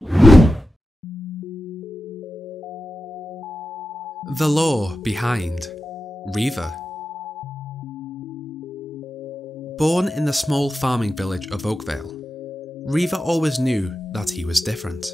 The Lore behind Reaver. Born in the small farming village of Oakvale, Reaver always knew that he was different.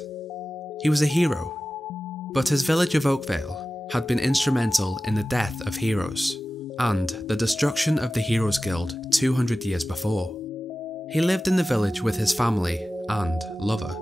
He was a hero, but his village of Oakvale had been instrumental in the death of heroes and the destruction of the Heroes Guild 200 years before. He lived in the village with his family and lover.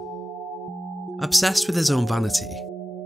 Obsessed with his own vanity,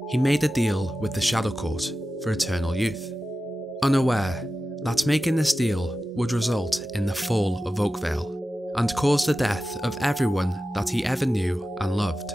he made a deal with the Shadow Court for eternal youth, unaware that making this deal would result in the fall of Oakvale and cause the death of everyone that he ever knew and loved.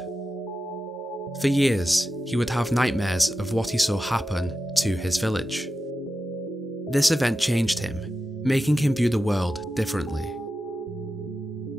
For years, he would have nightmares of what he saw happen to his village. This event changed him, making him view the world differently.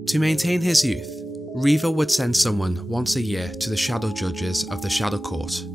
To maintain his youth, Reaver would send someone once a year to the Shadow Judges of the Shadow Court.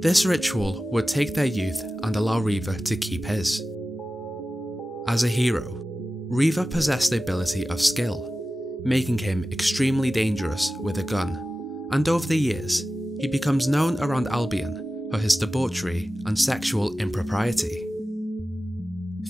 This ritual would take their youth and allow Reaver to keep his. As a hero, Reaver possessed the ability of skill, making him extremely dangerous with a gun, and over the years, he becomes known around Albion for his debauchery and sexual impropriety.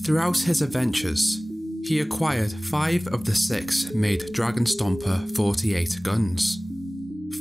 Throughout his adventures, he acquired five of the six made Dragon Stomper 48 guns,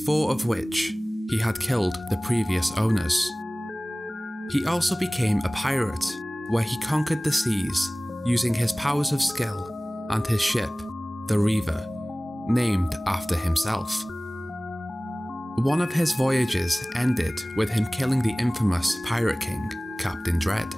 four of which he had killed the previous owners. He also became a pirate, where he conquered the seas using his powers of skill and his ship, the Reaver, named after himself. One of his voyages ended with him killing the infamous Pirate King, Captain Dread,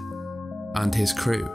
and his crew,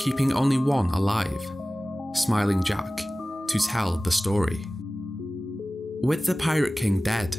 keeping only one alive, Smiling Jack, to tell the story. With the Pirate King dead,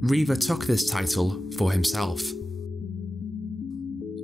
Reaver took this title for himself.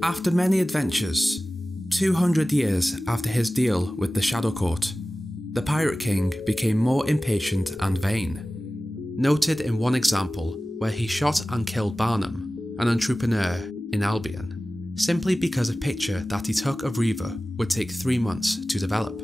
After many adventures, 200 years after his deal with the Shadow Court, the Pirate King became more impatient and vain. Noted in one example where he shot and killed Barnum, an entrepreneur in Albion, simply because a picture that he took of Reaver would take three months to develop.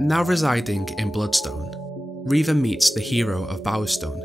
Now residing in Bloodstone, Reaver meets the hero of Bowerstone,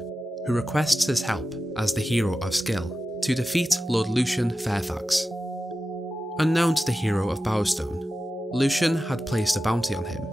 who requests his help as the hero of skill to defeat Lord Lucian Fairfax. Unknown to the hero of Bowerstone, Lucian had placed a bounty on him.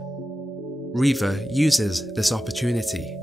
Reaver uses this opportunity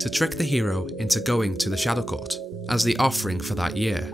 to trick the hero into going to the Shadow Court as the offering for that year,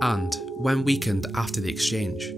and when weakened after the exchange,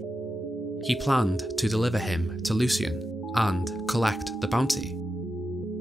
he planned to deliver him to Lucian and collect the bounty.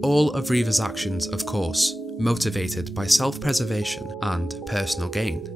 All of Reaver's actions, of course, motivated by self preservation and personal gain.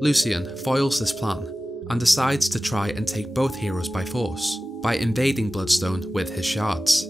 Lucian foils this plan and decides to try and take both heroes by force by invading Bloodstone with his shards.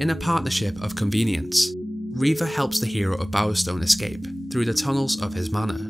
In a partnership of convenience, Reaver helps the hero of Bowerstone escape through the tunnels of his manor.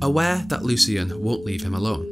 Aware that Lucian won't leave him alone,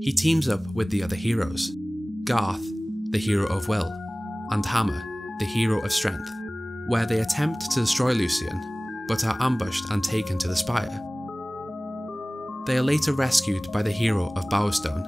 he teams up with the other heroes Garth, the hero of will, and Hammer, the hero of strength, where they attempt to destroy Lucian but are ambushed and taken to the spire. They are later rescued by the hero of Bowerstone,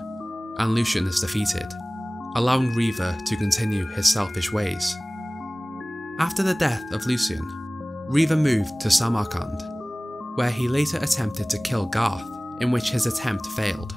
and Lucian is defeated, allowing Reaver to continue his selfish ways. After the death of Lucian, Reaver moved to Samarkand, where he later attempted to kill Garth, in which his attempt failed.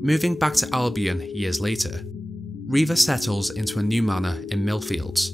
Moving back to Albion years later, Reaver settles into a new manor in Millfields,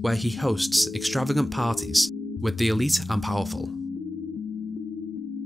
where he hosts extravagant parties with the elite and powerful.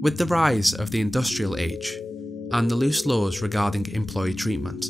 With the rise of the industrial age and the loose laws regarding employee treatment,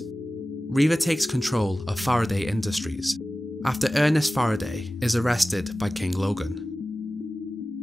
Reaver takes control of Faraday Industries after Ernest Faraday is arrested by King Logan.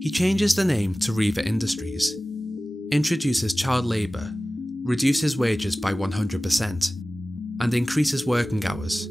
He changes the name to Reaver Industries, introduces child labour, reduces wages by 100%, and increases working hours.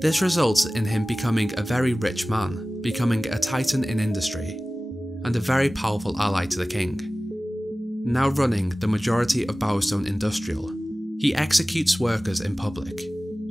This results in him becoming a very rich man, becoming a titan in industry, and a very powerful ally to the king now running the majority of Bowerstone Industrial, he executes workers in public,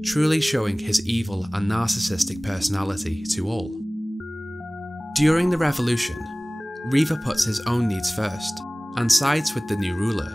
truly showing his evil and narcissistic personality to all. During the revolution, Reaver puts his own needs first and sides with the new ruler,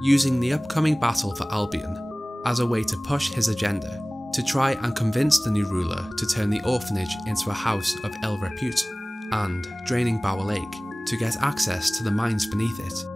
using the upcoming battle for Albion as a way to push his agenda to try and convince the new ruler to turn the orphanage into a house of ill repute and draining Bower Lake to get access to the mines beneath it,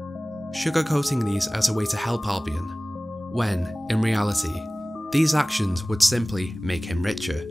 sugarcoating these as a way to help Albion, when, in reality, these actions would simply make him richer.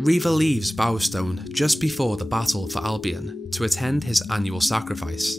Reaver leaves Bowerstone just before the battle for Albion to attend his annual sacrifice.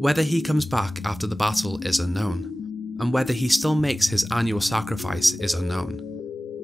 Whether he comes back after the battle is unknown, and whether he still makes his annual sacrifice is unknown.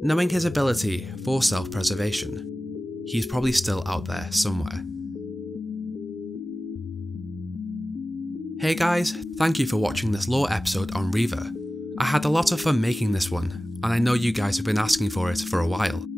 Knowing his ability for self preservation, he's probably still out there somewhere. Hey guys, thank you for watching this lore episode on Reaver. I had a lot of fun making this one, and I know you guys have been asking for it for a while.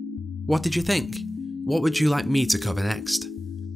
What did you think? What would you like me to cover next?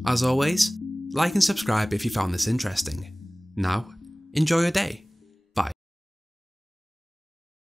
As always, like and subscribe if you found this interesting. Now, enjoy your day.